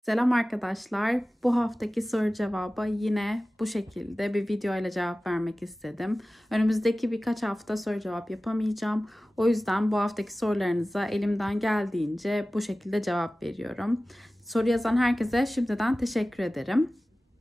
Selam arkadaşlar. Bu haftaki soru cevaba yine bu şekilde bir video ile cevap vermek istedim. Önümüzdeki birkaç hafta soru cevap yapamayacağım. O yüzden bu haftaki sorularınıza elimden geldiğince bu şekilde cevap veriyorum. Soru yazan herkese şimdiden teşekkür ederim.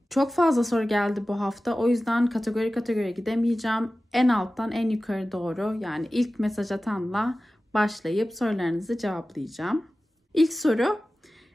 Çok fazla soru geldi bu hafta. O yüzden kategori kategori gidemeyeceğim. En alttan en yukarı doğru yani ilk mesaj atanla başlayıp sorularınızı cevaplayacağım. İlk soru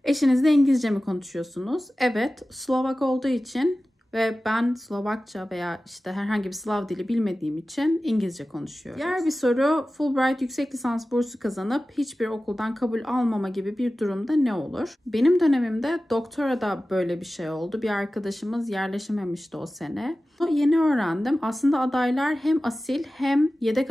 Eşinizle İngilizce mi konuşuyorsunuz? Evet, Slovak olduğu için ve ben Slovakça veya işte herhangi bir Slav dili bilmediğim için İngilizce konuşuyorum. Diğer bir soru Fulbright yüksek lisans bursu kazanıp hiçbir okuldan kabul almama gibi bir durumda ne olur? Benim dönemimde doktora da böyle bir şey oldu. Bir arkadaşımız yerleşememişti o sene. O yeni öğrendim. Aslında adaylar hem asil hem yedek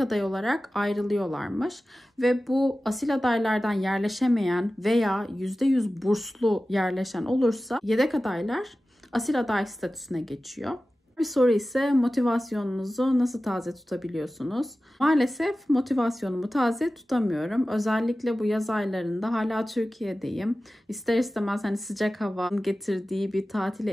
aday olarak ayrılıyorlarmış. Ve bu asil adaylardan yerleşemeyen veya %100 burslu yerleşen olursa yedek adaylar asil aday statüsüne geçiyor. Bir soru ise motivasyonunuzu nasıl taze tutabiliyorsunuz? Maalesef motivasyonumu taze tutamıyorum. Özellikle bu yaz aylarında hala Türkiye'deyim. İster istemez hani sıcak hava getirdiği bir tatile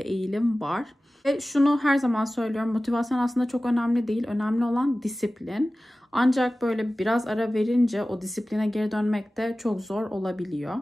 eğilim var. Ve şunu her zaman söylüyorum. Motivasyon aslında çok önemli değil. Önemli olan disiplin. Ancak böyle biraz ara verince o disipline geri dönmek de çok zor olabiliyor.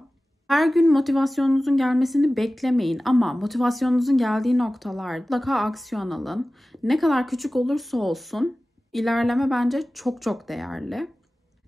Her gün motivasyonunuzun gelmesini beklemeyin ama motivasyonunuzun geldiği noktalarda mutlaka aksiyon alın. Ne kadar küçük olursa olsun ilerleme bence çok çok değerli.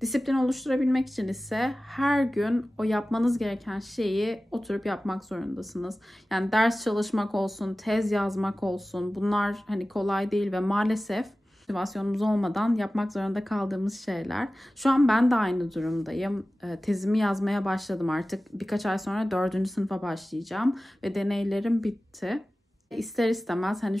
Disiplin oluşturabilmek için ise her gün o yapmanız gereken şeyi oturup yapmak zorundasınız. Yani ders çalışmak olsun, tez yazmak olsun bunlar hani kolay değil ve maalesef motivasyonumuz olmadan yapmak zorunda kaldığımız şeyler. Şu an ben de aynı durumdayım. Ee, tezimi yazmaya başladım artık. Birkaç ay sonra dördüncü sınıfa başlayacağım ve deneylerim bitti. İster istemez hani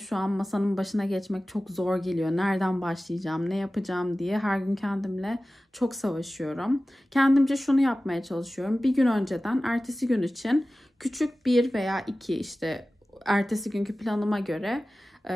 şu an masanın başına geçmek çok zor geliyor. Nereden başlayacağım, ne yapacağım diye her gün kendimle çok savaşıyorum. Kendimce şunu yapmaya çalışıyorum. Bir gün önceden ertesi gün için küçük bir veya iki işte ertesi günkü planıma göre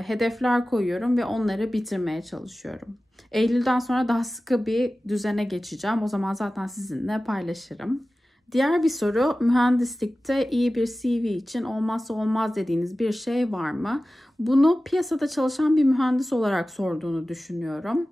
hedefler koyuyorum ve onları bitirmeye çalışıyorum. Eylül'den sonra daha sıkı bir düzene geçeceğim. O zaman zaten sizinle paylaşırım. Diğer bir soru mühendislikte iyi bir CV için olmazsa olmaz dediğiniz bir şey var mı? Bunu piyasada çalışan bir mühendis olarak sorduğunu düşünüyorum.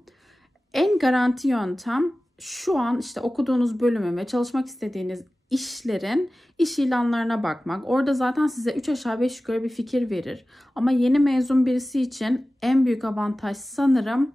En garanti yöntem şu an işte okuduğunuz bölümü ve çalışmak istediğiniz işlerin iş ilanlarına bakmak. Orada zaten size 3 aşağı 5 yukarı bir fikir verir. Ama yeni mezun birisi için en büyük avantaj sanırım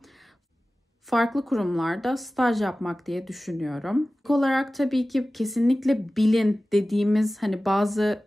farklı kurumlarda staj yapmak diye düşünüyorum. İlk olarak tabii ki kesinlikle bilin dediğimiz hani bazı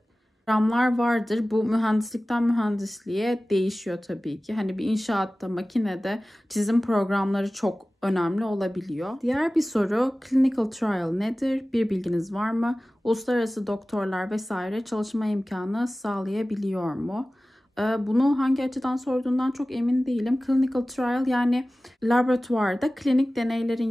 programlar vardır. Bu mühendislikten mühendisliğe değişiyor tabii ki. Hani bir inşaatta, makinede çizim programları çok önemli olabiliyor. Diğer bir soru clinical trial nedir? Bir bilginiz var mı? Uluslararası doktorlar vesaire çalışma imkanı sağlayabiliyor mu? Ee, bunu hangi açıdan sorduğundan çok emin değilim. Clinical trial yani laboratuvarda klinik deneylerin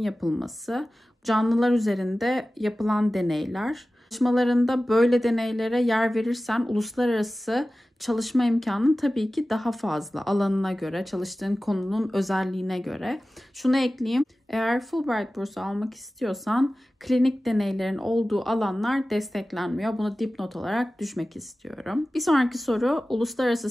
yapılması, canlılar üzerinde yapılan deneyler. Çalışmalarında böyle deneylere yer verirsen uluslararası çalışma imkanın tabii ki daha fazla alanına göre, çalıştığın konunun özelliğine göre. Şunu ekleyeyim. Eğer Fulbright bursu almak istiyorsan klinik deneylerin olduğu alanlar desteklenmiyor. Bunu dipnot olarak düşmek istiyorum. Bir sonraki soru uluslararası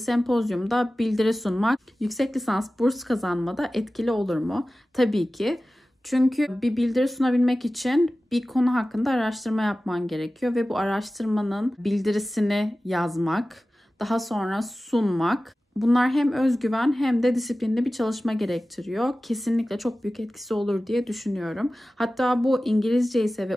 sempozyumda bildiri sunmak yüksek lisans burs kazanmada etkili olur mu? Tabii ki. Çünkü bir bildiri sunabilmek için bir konu hakkında araştırma yapman gerekiyor ve bu araştırmanın bildirisini yazmak, daha sonra sunmak Bunlar hem özgüven hem de disiplinli bir çalışma gerektiriyor. Kesinlikle çok büyük etkisi olur diye düşünüyorum. Hatta bu İngilizce ise ve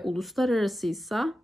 uluslararasıysa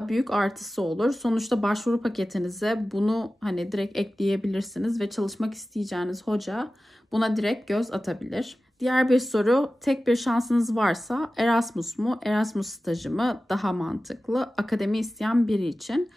büyük artısı olur. Sonuçta başvuru paketinize bunu hani direkt ekleyebilirsiniz ve çalışmak isteyeceğiniz hoca buna direkt göz atabilir. Diğer bir soru tek bir şansınız varsa Erasmus mu Erasmus stajı mı daha mantıklı akademi isteyen biri için.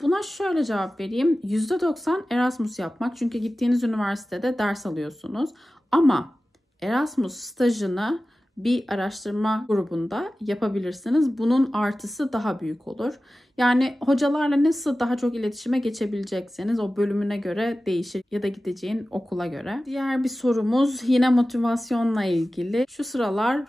Buna şöyle cevap vereyim. %90 Erasmus yapmak çünkü gittiğiniz üniversitede ders alıyorsunuz. Ama Erasmus stajını bir araştırma grubunda yapabilirsiniz. Bunun artısı daha büyük olur. Yani hocalarla nasıl daha çok iletişime geçebilecekseniz o bölümüne göre değişir ya da gideceğin okula göre. Diğer bir sorumuz yine motivasyonla ilgili. Şu sıralar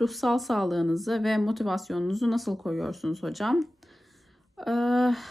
ruhsal sağlığınızı ve motivasyonunuzu nasıl koruyorsunuz hocam? Ee,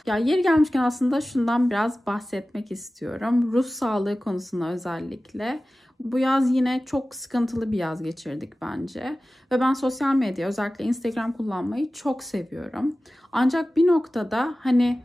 ya yeri gelmişken aslında şundan biraz bahsetmek istiyorum. Ruh sağlığı konusunda özellikle. Bu yaz yine çok sıkıntılı bir yaz geçirdik bence. Ve ben sosyal medya özellikle Instagram kullanmayı çok seviyorum. Ancak bir noktada hani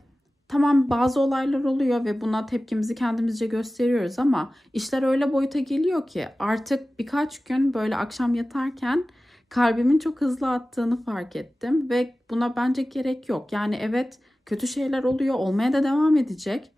tamam bazı olaylar oluyor ve buna tepkimizi kendimizce gösteriyoruz ama işler öyle boyuta geliyor ki artık birkaç gün böyle akşam yatarken kalbimin çok hızlı attığını fark ettim ve buna bence gerek yok. Yani evet kötü şeyler oluyor, olmaya da devam edecek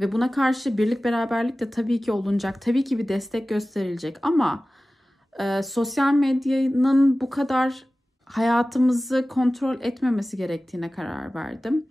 ve buna karşı birlik beraberlik de tabii ki olunacak. Tabii ki bir destek gösterilecek ama e, sosyal medyanın bu kadar hayatımızı kontrol etmemesi gerektiğine karar verdim.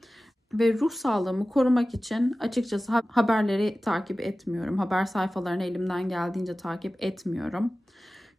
Ve ruh sağlığımı korumak için açıkçası haberleri takip etmiyorum. Haber sayfalarını elimden geldiğince takip etmiyorum.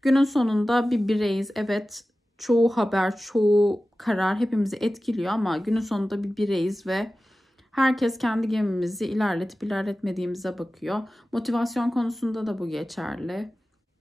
Günün sonunda bir bireyiz. Evet çoğu haber, çoğu karar hepimizi etkiliyor ama günün sonunda bir bireyiz ve herkes kendi gemimizi ilerletip ilerletmediğimize bakıyor. Motivasyon konusunda da bu geçerli.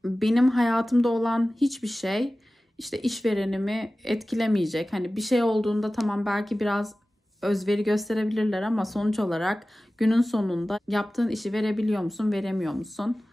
Benim hayatımda olan hiçbir şey işte işverenimi etkilemeyecek. Hani bir şey olduğunda tamam belki biraz özveri gösterebilirler ama sonuç olarak günün sonunda yaptığın işi verebiliyor musun, veremiyor musun?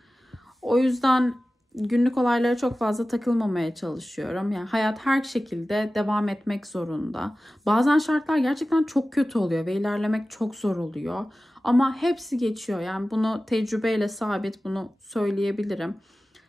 O yüzden günlük olaylara çok fazla takılmamaya çalışıyorum. Yani hayat her şekilde devam etmek zorunda. Bazen şartlar gerçekten çok kötü oluyor ve ilerlemek çok zor oluyor. Ama hepsi geçiyor. Yani bunu tecrübeyle sabit bunu söyleyebilirim.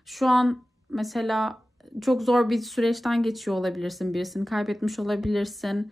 Şu an mesela çok zor bir süreçten geçiyor olabilirsin. Birisini kaybetmiş olabilirsin.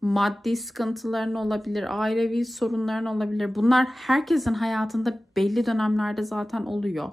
Maddi sıkıntıların olabilir, ailevi sorunların olabilir. Bunlar herkesin hayatında belli dönemlerde zaten oluyor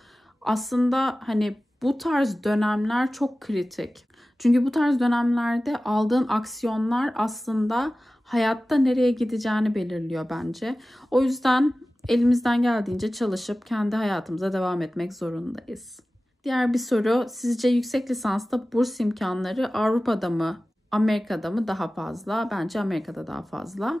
aslında hani bu tarz dönemler çok kritik. Çünkü bu tarz dönemlerde aldığın aksiyonlar aslında hayatta nereye gideceğini belirliyor bence. O yüzden elimizden geldiğince çalışıp kendi hayatımıza devam etmek zorundayız. Diğer bir soru, sizce yüksek lisansta burs imkanları Avrupa'da mı, Amerika'da mı daha fazla? Bence Amerika'da daha fazla.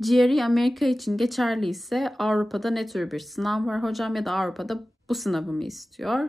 GRE Amerika için geçerli ise Avrupa'da ne tür bir sınav var hocam ya da Avrupa'da bu sınavımı istiyor.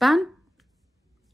Ben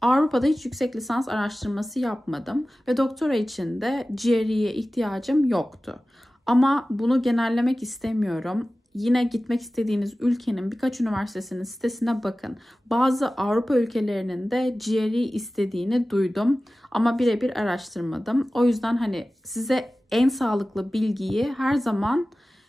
Avrupa'da hiç yüksek lisans araştırması yapmadım ve doktora için de GRE'ye ihtiyacım yoktu. Ama bunu genellemek istemiyorum. Yine gitmek istediğiniz ülkenin birkaç üniversitesinin sitesine bakın. Bazı Avrupa ülkelerinin de GRE istediğini duydum ama birebir araştırmadım. O yüzden hani size en sağlıklı bilgiyi her zaman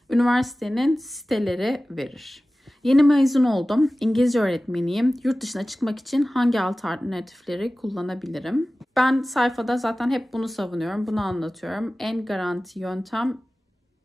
üniversitenin siteleri verir. Yeni mezun oldum. İngilizce öğretmeniyim. Yurt dışına çıkmak için hangi alternatifleri kullanabilirim? Ben sayfada zaten hep bunu savunuyorum. Bunu anlatıyorum. En garanti yöntem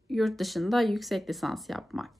yurt dışında yüksek lisans yapmak.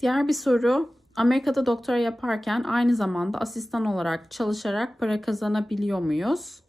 Diğer bir soru. Amerika'da doktora yaparken aynı zamanda asistan olarak çalışarak para kazanabiliyor muyuz?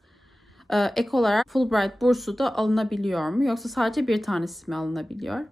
Ee, ek olarak Fulbright bursu da alınabiliyor mu? Yoksa sadece bir tanesi mi alınabiliyor?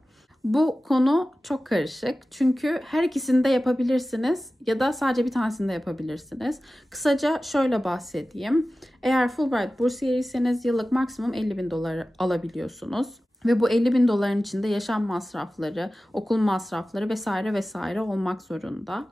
Bu konu çok karışık. Çünkü her ikisini de yapabilirsiniz ya da sadece bir tanesini de yapabilirsiniz. Kısaca şöyle bahsedeyim. Eğer Fulbright bursiyeriyseniz yıllık maksimum 50 bin dolar alabiliyorsunuz. Ve bu 50 bin doların içinde yaşam masrafları, okul masrafları vesaire vesaire olmak zorunda.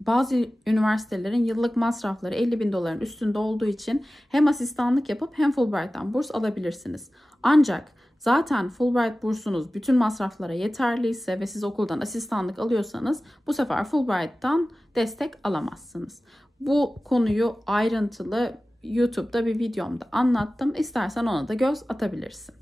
Bazı üniversitelerin yıllık masrafları 50 bin doların üstünde olduğu için hem asistanlık yapıp hem Fulbright'tan burs alabilirsiniz. Ancak Zaten Fulbright bursunuz bütün masraflara yeterliyse ve siz okuldan asistanlık alıyorsanız bu sefer Fulbright'tan destek alamazsınız. Bu konuyu ayrıntılı YouTube'da bir videomda anlattım. İstersen ona da göz atabilirsin.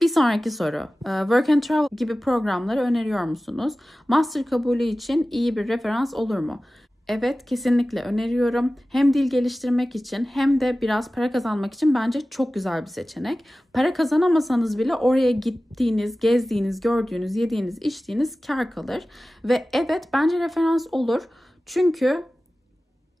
Bir sonraki soru. Ee, Work and Travel gibi programları öneriyor musunuz? Master kabulü için iyi bir referans olur mu? Evet kesinlikle öneriyorum. Hem dil geliştirmek için hem de biraz para kazanmak için bence çok güzel bir seçenek. Para kazanamasanız bile oraya gittiğiniz, gezdiğiniz, gördüğünüz, yediğiniz, içtiğiniz kar kalır. Ve evet bence referans olur. Çünkü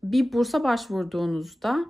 bir bursa başvurduğunuzda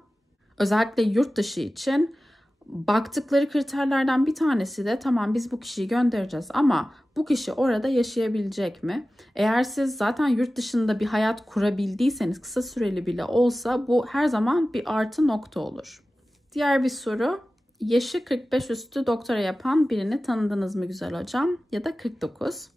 özellikle yurt dışı için baktıkları kriterlerden bir tanesi de tamam biz bu kişiyi göndereceğiz ama bu kişi orada yaşayabilecek mi? Eğer siz zaten yurt dışında bir hayat kurabildiyseniz kısa süreli bile olsa bu her zaman bir artı nokta olur. Diğer bir soru. Yaşı 45 üstü doktora yapan birini tanıdınız mı güzel hocam? Ya da 49.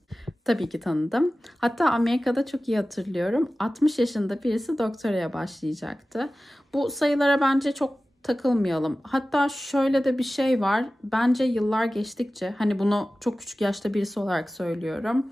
Tabii ki tanıdım. Hatta Amerika'da çok iyi hatırlıyorum. 60 yaşında birisi doktoraya başlayacaktı. Bu sayılara bence çok takılmayalım. Hatta şöyle de bir şey var. Bence yıllar geçtikçe hani bunu çok küçük yaşta birisi olarak söylüyorum.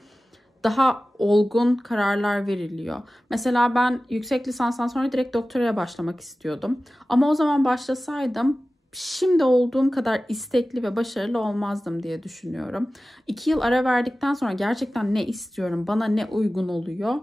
Daha olgun kararlar veriliyor. Mesela ben yüksek lisanstan sonra direkt doktoraya başlamak istiyordum. Ama o zaman başlasaydım şimdi olduğum kadar istekli ve başarılı olmazdım diye düşünüyorum. İki yıl ara verdikten sonra gerçekten ne istiyorum, bana ne uygun oluyor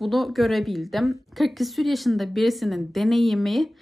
bunu görebildim. 40 küsur yaşında birisinin deneyimi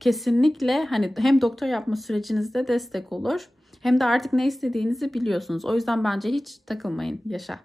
kesinlikle hani hem doktor yapma sürecinizde destek olur hem de artık ne istediğinizi biliyorsunuz. O yüzden bence hiç takılmayın yaşa.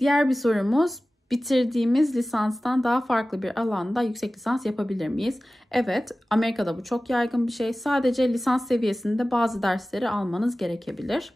Diğer bir sorumuz bitirdiğimiz lisanstan daha farklı bir alanda yüksek lisans yapabilir miyiz? Evet, Amerika'da bu çok yaygın bir şey. Sadece lisans seviyesinde bazı dersleri almanız gerekebilir.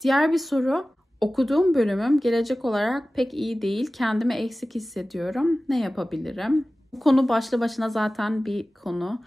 Diğer bir soru, okuduğum bölümüm gelecek olarak pek iyi değil. Kendimi eksik hissediyorum. Ne yapabilirim? Bu konu başlı başına zaten bir konu.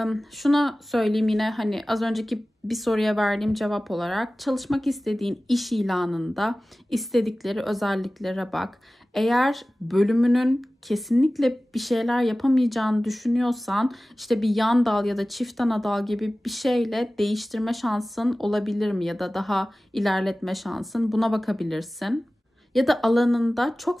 Şuna söyleyeyim yine hani az önceki bir soruya verdiğim cevap olarak çalışmak istediğin iş ilanında istedikleri özelliklere bak. Eğer bölümünün kesinlikle bir şeyler yapamayacağını düşünüyorsan işte bir yan dal ya da çift ana dal gibi bir şeyle değiştirme şansın olabilir mi ya da daha ilerletme şansın buna bakabilirsin ya da alanında çok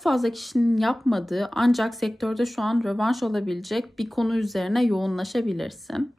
fazla kişinin yapmadığı ancak sektörde şu an rövanş olabilecek bir konu üzerine yoğunlaşabilirsin.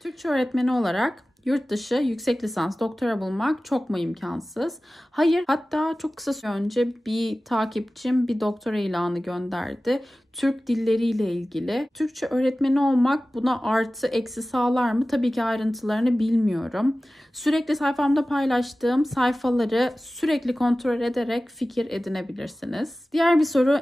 Türkçe öğretmeni olarak Yurt dışı yüksek lisans doktora bulmak çok mu imkansız? Hayır. Hatta çok kısa süre önce bir takipçim bir doktora ilanı gönderdi. Türk dilleriyle ilgili. Türkçe öğretmeni olmak buna artı eksi sağlar mı? Tabii ki ayrıntılarını bilmiyorum. Sürekli sayfamda paylaştığım sayfaları sürekli kontrol ederek fikir edinebilirsiniz. Diğer bir soru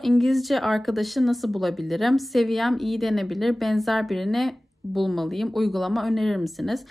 İngilizce arkadaşı nasıl bulabilirim? Seviyem iyi denebilir. Benzer birini bulmalıyım. Uygulama önerir misiniz?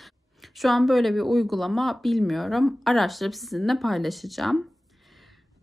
Şu an böyle bir uygulama bilmiyorum. Araştırıp sizinle paylaşacağım.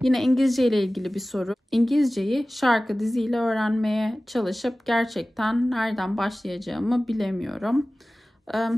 Yine İngilizce ile ilgili bir soru. İngilizceyi şarkı diziyle öğrenmeye çalışıp gerçekten nereden başlayacağımı bilemiyorum.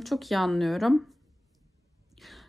Çok iyi anlıyorum.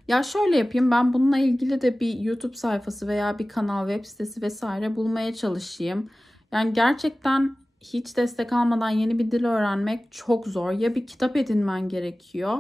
Ya şöyle yapayım ben bununla ilgili de bir YouTube sayfası veya bir kanal web sitesi vesaire bulmaya çalışayım. Yani gerçekten hiç destek almadan yeni bir dil öğrenmek çok zor. Ya bir kitap edinmen gerekiyor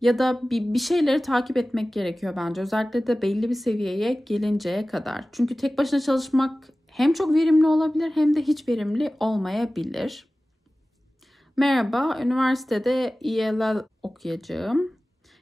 ya da bir, bir şeyleri takip etmek gerekiyor bence. Özellikle de belli bir seviyeye gelinceye kadar. Çünkü tek başına çalışmak hem çok verimli olabilir hem de hiç verimli olmayabilir. Merhaba, üniversitede ELL okuyacağım.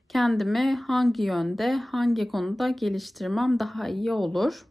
Kendimi hangi yönde, hangi konuda geliştirmem daha iyi olur?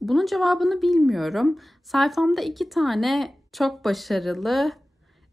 Bunun cevabını bilmiyorum. Sayfamda iki tane çok başarılı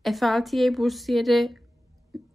FLTA bursiyeri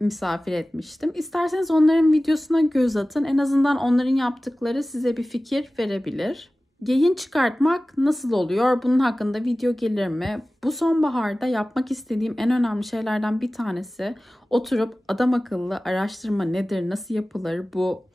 misafir etmiştim. İsterseniz onların videosuna göz atın. En azından onların yaptıkları size bir fikir verebilir. Yayın çıkartmak nasıl oluyor? Bunun hakkında video gelir mi? Bu sonbaharda yapmak istediğim en önemli şeylerden bir tanesi oturup adam akıllı araştırma nedir, nasıl yapılır, bu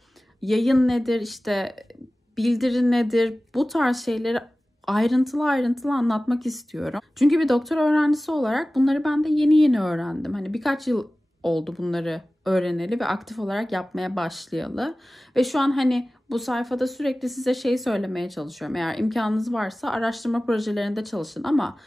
yayın nedir, işte bildiri nedir, bu tarz şeyleri ayrıntılı ayrıntılı anlatmak istiyorum. Çünkü bir doktor öğrencisi olarak bunları ben de yeni yeni öğrendim. Hani birkaç yıl oldu bunları öğreneli ve aktif olarak yapmaya başlayalı. Ve şu an hani bu sayfada sürekli size şey söylemeye çalışıyorum. Eğer imkanınız varsa araştırma projelerinde çalışın ama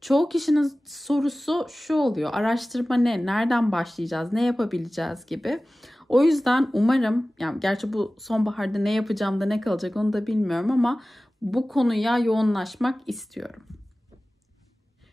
çoğu kişinin sorusu şu oluyor. Araştırma ne? Nereden başlayacağız? Ne yapabileceğiz gibi. O yüzden umarım yani gerçi bu sonbaharda ne yapacağım da ne kalacak onu da bilmiyorum ama bu konuya yoğunlaşmak istiyorum.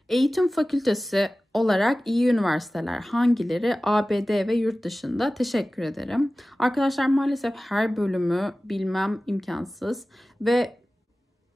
Eğitim fakültesi olarak iyi üniversiteler hangileri ABD ve yurt dışında teşekkür ederim. Arkadaşlar maalesef her bölümü bilmem imkansız ve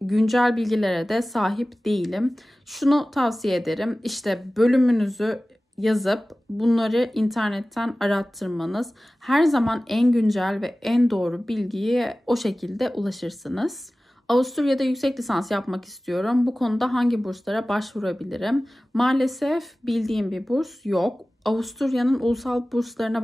güncel bilgilere de sahip değilim. Şunu tavsiye ederim. İşte bölümünüzü yazıp bunları internetten arattırmanız her zaman en güncel ve en doğru bilgiye o şekilde ulaşırsınız. Avusturya'da yüksek lisans yapmak istiyorum. Bu konuda hangi burslara başvurabilirim? Maalesef bildiğim bir burs yok. Avusturya'nın ulusal burslarına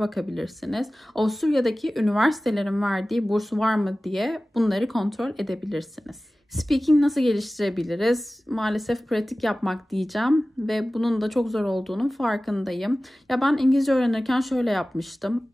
bakabilirsiniz. Avusturya'daki üniversitelerin verdiği burs var mı diye bunları kontrol edebilirsiniz. Speaking nasıl geliştirebiliriz? Maalesef pratik yapmak diyeceğim ve bunun da çok zor olduğunun farkındayım. Ya ben İngilizce öğrenirken şöyle yapmıştım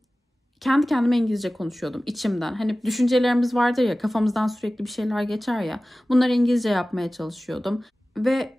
kendi kendime İngilizce konuşuyordum içimden. Hani düşüncelerimiz vardır ya kafamızdan sürekli bir şeyler geçer ya. Bunları İngilizce yapmaya çalışıyordum. Ve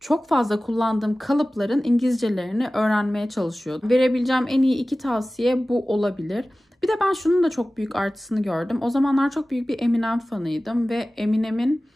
çok fazla kullandığım kalıpların İngilizcelerini öğrenmeye çalışıyordum. Verebileceğim en iyi iki tavsiye bu olabilir. Bir de ben şunun da çok büyük artısını gördüm. O zamanlar çok büyük bir Eminem fanıydım ve Eminem'in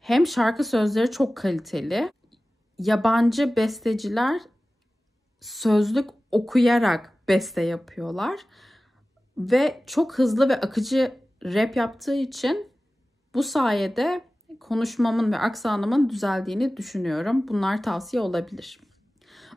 hem şarkı sözleri çok kaliteli. Yabancı besteciler sözlük okuyarak beste yapıyorlar. Ve çok hızlı ve akıcı rap yaptığı için bu sayede konuşmamın ve aksanımın düzeldiğini düşünüyorum. Bunlar tavsiye olabilir.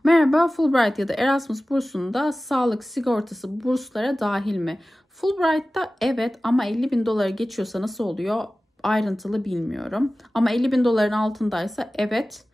Merhaba, Fulbright ya da Erasmus bursunda sağlık sigortası burslara dahil mi? Fulbright'ta evet ama 50 bin dolara geçiyorsa nasıl oluyor ayrıntılı bilmiyorum. Ama 50 bin doların altındaysa evet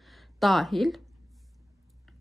dahil.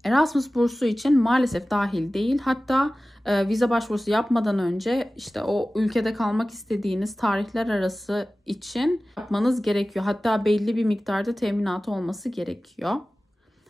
Erasmus bursu için maalesef dahil değil. Hatta e, vize başvurusu yapmadan önce işte o ülkede kalmak istediğiniz tarihler arası için yapmanız gerekiyor. Hatta belli bir miktarda teminatı olması gerekiyor.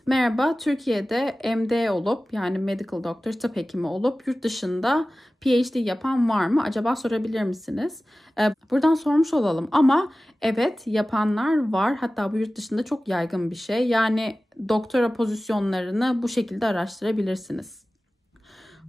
Merhaba, Türkiye'de MD olup yani Medical Doctor, tıp hekimi olup yurt dışında PhD yapan var mı? Acaba sorabilir misiniz? Ee, buradan sormuş olalım ama evet yapanlar var. Hatta bu yurt dışında çok yaygın bir şey. Yani doktora pozisyonlarını bu şekilde araştırabilirsiniz.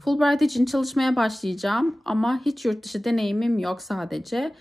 Fulbright için çalışmaya başlayacağım ama hiç yurt dışı deneyimim yok sadece.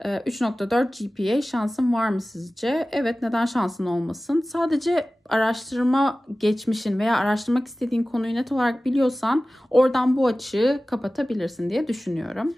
3.4 ee, GPA şansın var mı sizce? Evet neden şansın olmasın? Sadece araştırma geçmişin veya araştırmak istediğin konuyu net olarak biliyorsan oradan bu açığı kapatabilirsin diye düşünüyorum.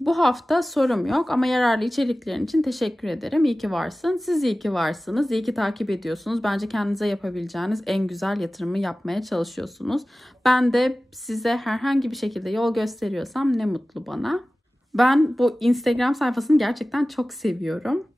Bu hafta sorum yok ama yararlı içeriklerin için teşekkür ederim. İyi ki varsın. Siz iyi ki varsınız. İyi ki takip ediyorsunuz. Bence kendinize yapabileceğiniz en güzel yatırımı yapmaya çalışıyorsunuz. Ben de size herhangi bir şekilde yol gösteriyorsam ne mutlu bana. Ben bu Instagram sayfasını gerçekten çok seviyorum.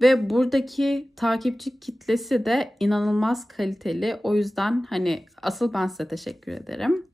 Ve buradaki takipçi kitlesi de inanılmaz kaliteli. O yüzden hani asıl ben size teşekkür ederim.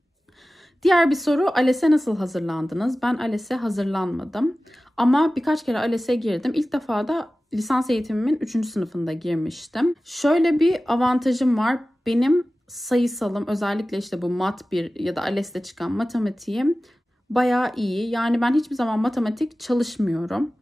Diğer bir soru ALES'e nasıl hazırlandınız? Ben ALES'e hazırlanmadım. Ama birkaç kere ALES'e girdim. İlk defa da lisans eğitimimin 3. sınıfında girmiştim. Şöyle bir avantajım var. Benim sayısalım özellikle işte bu mat 1 ya da ALES'te çıkan matematiğim bayağı iyi. Yani ben hiçbir zaman matematik çalışmıyorum.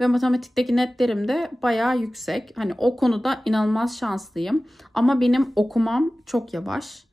Ve matematikteki netlerim de bayağı yüksek. Hani o konuda inanılmaz şanslıyım. Ama benim okumam çok yavaş.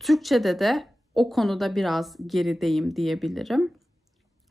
Türkçe'de de o konuda biraz gerideyim diyebilirim.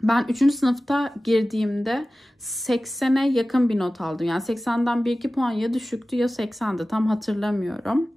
Ben 3. sınıfta girdiğimde 80'e yakın bir not aldım. Yani 80'den 1-2 puan ya düşüktü ya 80'di tam hatırlamıyorum.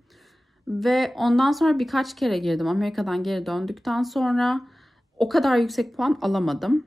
Ve ondan sonra birkaç kere girdim. Amerika'dan geri döndükten sonra o kadar yüksek puan alamadım.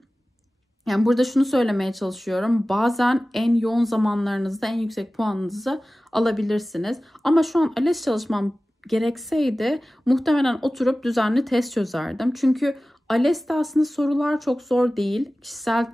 Yani burada şunu söylemeye çalışıyorum. Bazen en yoğun zamanlarınızda en yüksek puanınızı alabilirsiniz. Ama şu an ALES çalışmam gerekseydi muhtemelen oturup düzenli test çözerdim. Çünkü ALES'te aslında sorular çok zor değil. Kişisel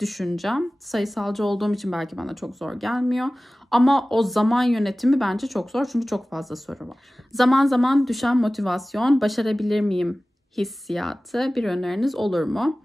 düşüncem. Sayısalcı olduğum için belki bana çok zor gelmiyor. Ama o zaman yönetimi bence çok zor çünkü çok fazla soru var. Zaman zaman düşen motivasyon, başarabilir miyim hissiyatı bir öneriniz olur mu?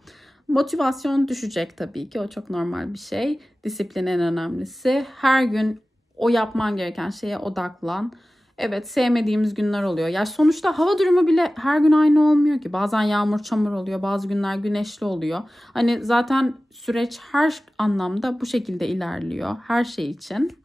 Motivasyon düşecek tabii ki. O çok normal bir şey. Disiplin en önemlisi. Her gün o yapman gereken şeye odaklan. Evet sevmediğimiz günler oluyor. Ya sonuçta hava durumu bile her gün aynı olmuyor ki. Bazen yağmur çamur oluyor. Bazı günler güneşli oluyor. Hani zaten süreç her anlamda bu şekilde ilerliyor. Her şey için.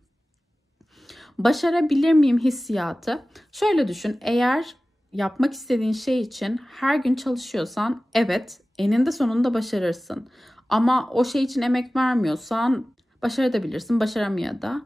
Başarabilir miyim hissiyatı? Şöyle düşün. Eğer yapmak istediğin şey için her gün çalışıyorsan evet eninde sonunda başarırsın. Ama o şey için emek vermiyorsan başarabilirsin, başaramaya da.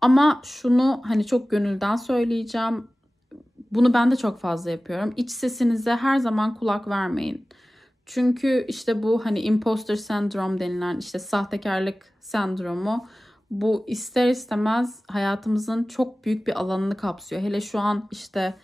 Ama şunu hani çok gönülden söyleyeceğim. Bunu ben de çok fazla yapıyorum. İç sesinize her zaman kulak vermeyin. Çünkü işte bu hani imposter sendrom denilen işte sahtekarlık sendromu bu ister istemez hayatımızın çok büyük bir alanını kapsıyor. Hele şu an işte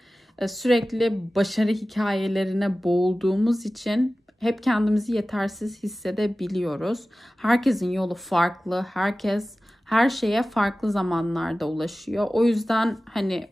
sürekli başarı hikayelerine boğulduğumuz için hep kendimizi yetersiz hissedebiliyoruz. Herkesin yolu farklı. Herkes her şeye farklı zamanlarda ulaşıyor. O yüzden hani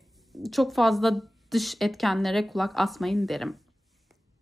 çok fazla dış etkenlere kulak asmayın derim.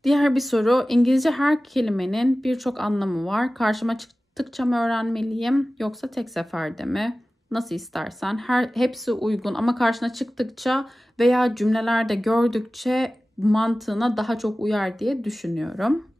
Diğer bir soru İngilizce her kelimenin birçok anlamı var. Karşıma çıktıkça mı öğrenmeliyim yoksa tek seferde mi? Nasıl istersen. Her hepsi uygun ama karşına çıktıkça veya cümlelerde gördükçe mantığına daha çok uyar diye düşünüyorum.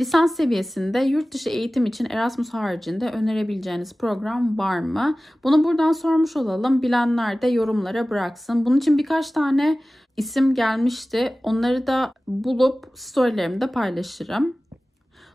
Lisans seviyesinde yurt dışı eğitim için Erasmus haricinde önerebileceğiniz program var mı? Bunu buradan sormuş olalım. Bilenler de yorumlara bıraksın. Bunun için birkaç tane isim gelmişti. Onları da bulup storylerimde paylaşırım.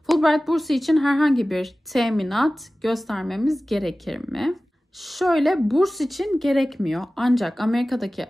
Fulbright bursu için herhangi bir teminat göstermemiz gerekir mi? Şöyle burs için gerekmiyor. Ancak Amerika'daki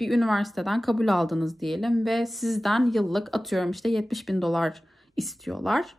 bir üniversiteden kabul aldınız diyelim ve sizden yıllık atıyorum işte 70 bin dolar istiyorlar.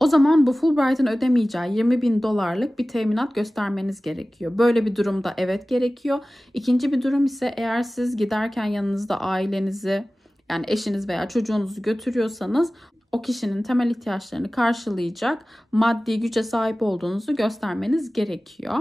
O zaman bu Fulbright'ın ödemeyeceği 20 bin dolarlık bir teminat göstermeniz gerekiyor. Böyle bir durumda evet gerekiyor. İkinci bir durum ise eğer siz giderken yanınızda ailenizi yani eşiniz veya çocuğunuzu götürüyorsanız o kişinin temel ihtiyaçlarını karşılayacak maddi güce sahip olduğunuzu göstermeniz gerekiyor.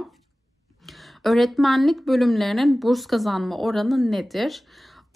Öğretmenlik bölümlerinin burs kazanma oranı nedir?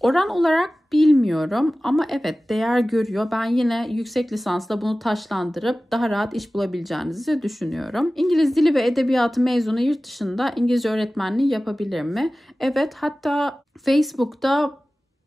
Oran olarak bilmiyorum ama evet değer görüyor. Ben yine yüksek lisansla bunu taşlandırıp daha rahat iş bulabileceğinizi düşünüyorum. İngiliz dili ve edebiyatı mezunu yurt dışında İngilizce öğretmenliği yapabilir mi? Evet hatta Facebook'ta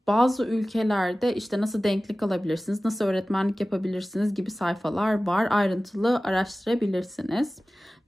bazı ülkelerde işte nasıl denklik alabilirsiniz, nasıl öğretmenlik yapabilirsiniz gibi sayfalar var. Ayrıntılı araştırabilirsiniz.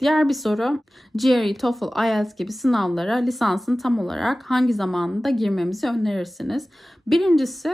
Diğer bir soru GRE, TOEFL, IELTS gibi sınavlara lisansın tam olarak hangi zamanında girmemizi önerirsiniz? Birincisi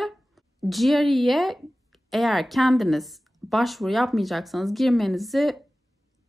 GRE'ye eğer kendiniz başvuru yapmayacaksanız girmenizi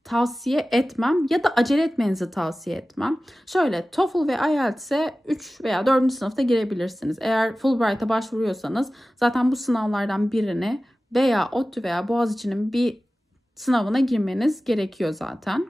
tavsiye etmem ya da acele etmenizi tavsiye etmem. Şöyle TOEFL ve IELTS'e 3 veya 4. sınıfta girebilirsiniz. Eğer Fulbright'a başvuruyorsanız zaten bu sınavlardan birini veya ODTÜ veya Boğaziçi'nin bir sınavına girmeniz gerekiyor zaten.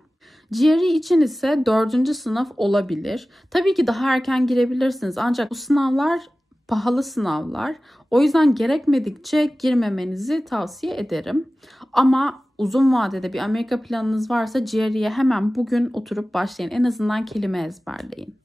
GRE için ise 4. sınıf olabilir. Tabii ki daha erken girebilirsiniz ancak bu sınavlar pahalı sınavlar. O yüzden gerekmedikçe girmemenizi tavsiye ederim. Ama uzun vadede bir Amerika planınız varsa GRE'ye hemen bugün oturup başlayın. En azından kelime ezberleyin.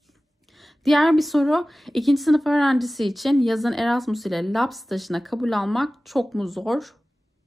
Diğer bir soru, ikinci sınıf öğrencisi için yazın Erasmus ile lab stajına kabul almak çok mu zor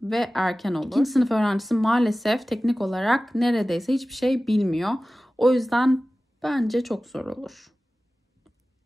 ve erken olur? İkinci sınıf öğrencisi maalesef teknik olarak neredeyse hiçbir şey bilmiyor. O yüzden bence çok zor olur.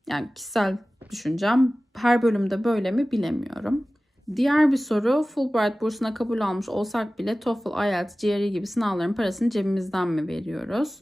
Yani kişisel düşüncem her bölümde böyle mi bilemiyorum. Diğer bir soru Fulbright bursuna kabul almış olsak bile TOEFL, IELTS, GRE gibi sınavların parasını cebimizden mi veriyoruz?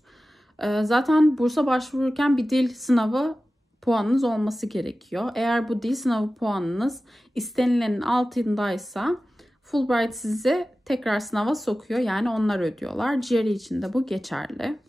Ee, zaten bursa başvururken bir dil sınavı puanınız olması gerekiyor. Eğer bu dil sınavı puanınız istenilenin altındaysa Fulbright sizi tekrar sınava sokuyor. Yani onlar ödüyorlar. GRE için de bu geçerli.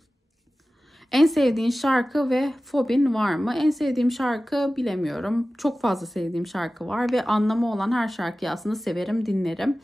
En sevdiğin şarkı ve fobin var mı? En sevdiğim şarkı bilemiyorum. Çok fazla sevdiğim şarkı var ve anlamı olan her şarkıyı aslında severim, dinlerim.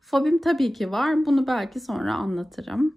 Fobim tabii ki var. Bunu belki sonra anlatırım.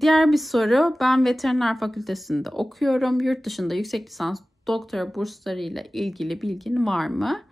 Diğer bir soru. Ben veteriner fakültesinde okuyorum. Yurt dışında yüksek lisans doktora bursları ile ilgili bilgin var mı?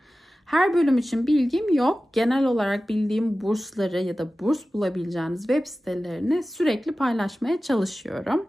Her bölüm için bilgim yok. Genel olarak bildiğim bursları ya da burs bulabileceğiniz web sitelerini sürekli paylaşmaya çalışıyorum.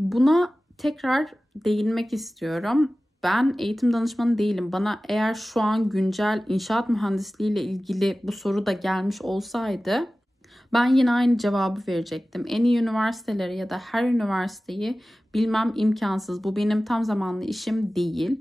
Buna tekrar değinmek istiyorum. Ben eğitim danışmanı değilim. Bana eğer şu an güncel inşaat mühendisliği ile ilgili bu soru da gelmiş olsaydı ben yine aynı cevabı verecektim. En iyi üniversiteleri ya da her üniversiteyi bilmem imkansız. Bu benim tam zamanlı işim değil.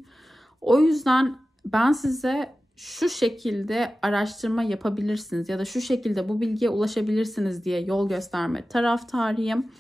O yüzden ben size şu şekilde araştırma yapabilirsiniz ya da şu şekilde bu bilgiye ulaşabilirsiniz diye yol gösterme taraftarıyım.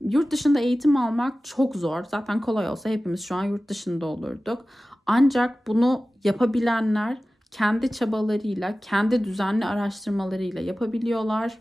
Yurt dışında eğitim almak çok zor. Zaten kolay olsa hepimiz şu an yurt dışında olurduk. Ancak bunu yapabilenler kendi çabalarıyla, kendi düzenli araştırmalarıyla yapabiliyorlar.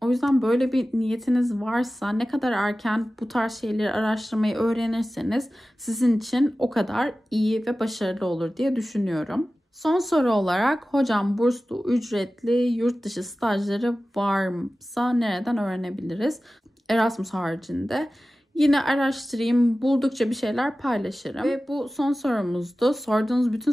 O yüzden böyle bir niyetiniz varsa ne kadar erken bu tarz şeyleri araştırmayı öğrenirseniz sizin için o kadar iyi ve başarılı olur diye düşünüyorum. Son soru olarak hocam burslu ücretli yurt dışı stajları varsa nereden öğrenebiliriz? Erasmus haricinde. Yine araştırayım, buldukça bir şeyler paylaşırım. Ve bu son sorumuzdu. Sorduğunuz bütün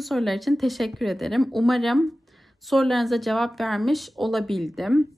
sorular için teşekkür ederim. Umarım sorularınıza cevap vermiş olabildim.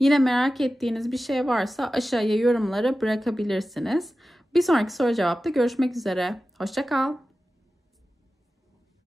Yine merak ettiğiniz bir şey varsa aşağıya yorumlara bırakabilirsiniz. Bir sonraki soru cevapta görüşmek üzere. Hoşçakal.